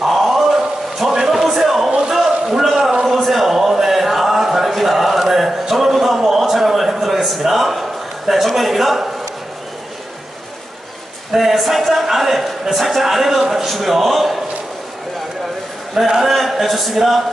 아, 저 매너 보세요. 먼저 올라가라고 보세요. 네, 아, 다릅니다. 네, 정면부터 한번 촬영을 해보도록 하겠습니다. 네, 정면입니다. 네, 살짝 아래, 네, 살짝 아래로 봐주시고요. 네, 아래, 네, 좋습니다.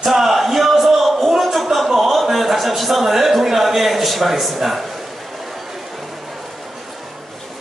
자, 이어서 오른쪽도 한번, 네, 다시 한번 시선을 동일하게 해주시기 바라겠습니다.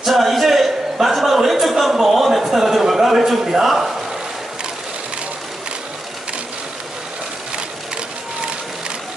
자, 이제 마지막으로 왼쪽도 한번, 네, 부탁을 드려볼까요? 왼쪽입니다.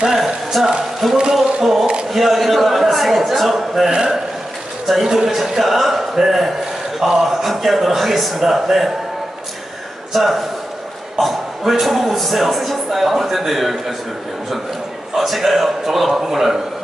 네, 자, 그분도 또 이야기를? 없죠. 네. 자, 인터뷰를 잠깐, 네, 어, 함께 하도록 하겠습니다. 네. 자, 어, 왜 초보고 웃으세요? 쓰셨어요? 바쁠 텐데 여기까지 이렇게 오셨네요. 어, 제가요. 저보다 바쁜 걸로 알고 있는데.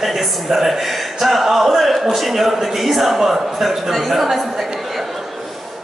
네, 알겠습니다. 네. 자, 아, 오늘 오신 여러분들께 인사 한번 좀 네, 인사? 말씀 부탁드릴게요.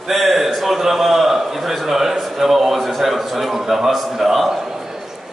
네, 서울 드라마 인터내셔널 드라마 사회 맡은 전현무입니다. 반갑습니다.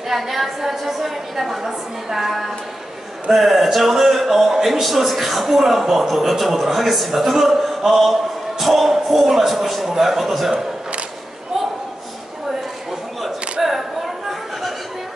네, 안녕하세요. 최수영입니다. 반갑습니다. 네, 자, 오늘, 어, MC로서 각오를 한번 또 여쭤보도록 하겠습니다. 두 분, 어, 처음 호흡을 맞춰보시는 건가요? 어떠세요? 어? 뭐예요? 뭐 한거 같지? 네, 것 같은데요.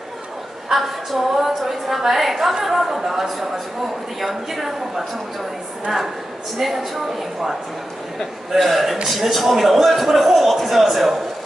아, 저, 저희 드라마에 카메로 한번 나와주셔가지고, 그때 연기를 한번 맞춰본 적은 있으나, 진행은 처음인 것 같아요. 네, MC는 처음이다. 오늘 두 분의 호흡 어떻게 생각하세요?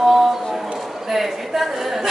어, 뭐, 네, 일단은.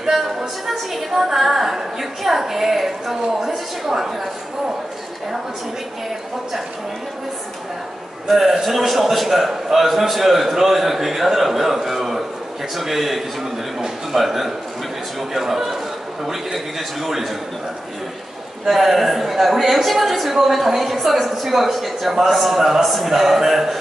일단 뭐 시상식이긴 하나, 유쾌하게 또 해주실 것 같아가지고, 네, 한번 재밌게 무겁지 않게 해보겠습니다. 네, 전영훈 씨는 어떠신가요? 아, 소영 씨가 들어가기 전에 그 얘기를 하더라고요. 그 객석에 계신 분들이 뭐 묻든 말든 우리끼리 즐겁게 하고 나오죠. 우리끼리 굉장히 즐거울 예정입니다. 예. 네, 알겠습니다. 우리 MC분들이 즐거우면 당연히 객석에서도 즐거우시겠죠. 맞습니다? 맞습니다. 네. 네.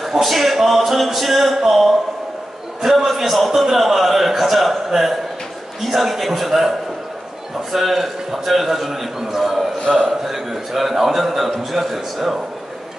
혹시, 어, 전영훈 씨는, 어, 드라마 중에서 어떤 드라마를 가장, 네, 인상 깊게 보셨나요? 밥살, 밥잘 사주는 예쁜 누나가 사실 그 제가 나 혼자 산다는 동시간 때였어요.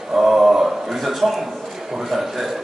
어, 여기서 처음 고백하는 때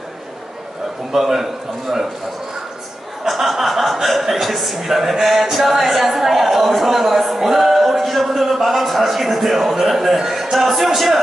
어, 본방을 밥 누나를 봐서 알겠습니다. 네. 네, 드라마에 대한 사랑이 아주 어, 엄청난 것 같습니다. 오늘 우리 기자분들은 마감 잘하시겠는데요, 오늘. 네. 자, 수영 씨는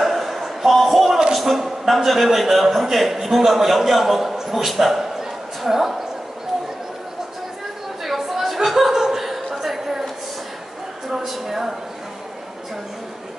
어, 호흡을 받고 싶은 남자 배우가 있나요? 함께 이분과 한번 연기 한번 해보고 싶다. 저요? 어, 갑자기 생각해본 적이 없어가지고 갑자기 이렇게 딱 들어오시면 어, 저는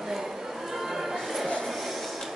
네.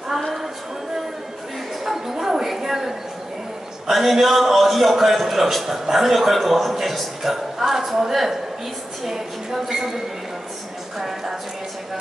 아 저는 딱 누구라고 얘기하면 이게 아니면 어, 이 역할에 도전하고 싶다. 많은 역할도 함께 하셨으니까. 아 저는 미스티의 김경주 선배님이 맡으신 역할 나중에 제가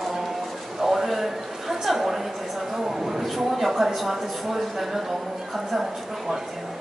어, 어른 한참 어른이 돼서도 좋은 역할이 저한테 주어진다면 너무 감사하고 기쁠 것 같아요.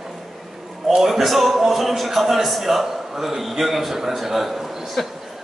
어, 옆에서 어, 전영 씨가 감탄했습니다. 그래서 그 이경영 셰프는 제가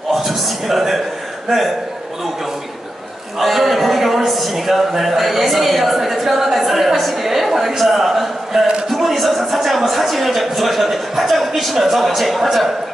어, 좋습니다. 네. 네. 보도 경험이 있기 때문에 아, 그러면 보도 경험 있으시니까. 네. 네, 예능인이라서 이제 드라마까지 선택하시길 바라겠습니다. 자, 네, 두 분이서 사- 살짝 한번 사진을 이제 같은데, 팔짱 끼시면서 같이, 팔짱.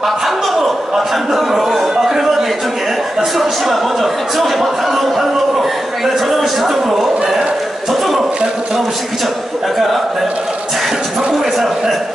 아, 단독으로. 아, 단독으로. 아, 그러면 이쪽에. 나 수영 씨만 먼저. 수영 씨, 뭐, 단독, 단독으로. 네, 전현무 씨 저쪽으로. 네. 저쪽으로. 네, 전현무 씨, 그쵸. 약간, 네. 자, 좀 바꾸고 계세요. 네.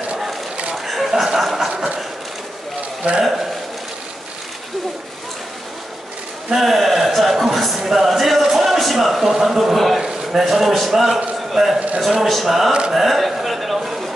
네. 네, 자, 고맙습니다. 이제 이어서 전현무 씨만 또 단독으로. 네, 전현무 씨만. 네, 네, 전현무 씨만. 네.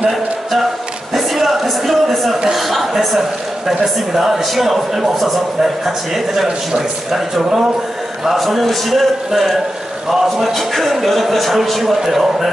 네, 자, 됐습니다. 됐어. 그 정도 됐어요. 네, 됐어요. 네, 됐습니다. 네, 시간이 없, 얼마 없어서, 네, 같이 대장을 주시기 바라겠습니다. 이쪽으로. 아, 전현무 씨는, 네, 아, 정말 키 큰 여자보다 잘 어울리시는 것 같아요. 네.